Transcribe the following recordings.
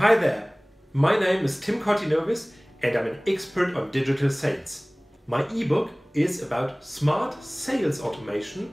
Hi there, my name is Tim Cortinovis and I'm an expert on digital sales. My ebook is about smart sales automation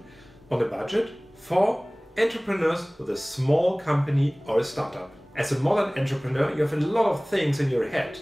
on a budget for entrepreneurs with a small company or a startup. As a modern entrepreneur, you have a lot of things in your head.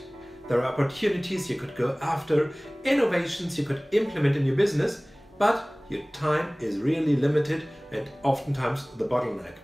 There are opportunities you could go after, innovations you could implement in your business, but your time is really limited and oftentimes the bottleneck.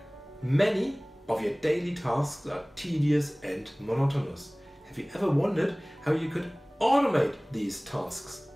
Many of your daily tasks are tedious and monotonous. Have you ever wondered how you could automate these tasks?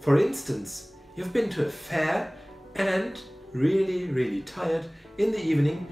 For instance, you've been to a fair and really, really tired in the evening,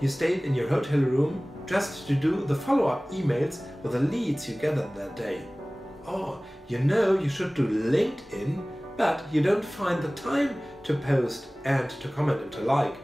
you stayed in your hotel room just to do the follow-up emails with the leads you gathered that day. Or you know you should do LinkedIn, but you don't find the time to post and to comment and to like.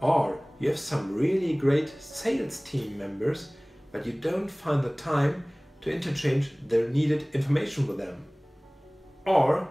Or you have some really great sales team members, but you don't find the time to interchange the needed information with them. Or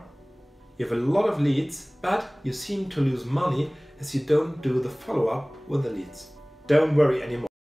you have a lot of leads, but you seem to lose money as you don't do the follow-up with the leads. Don't worry anymore.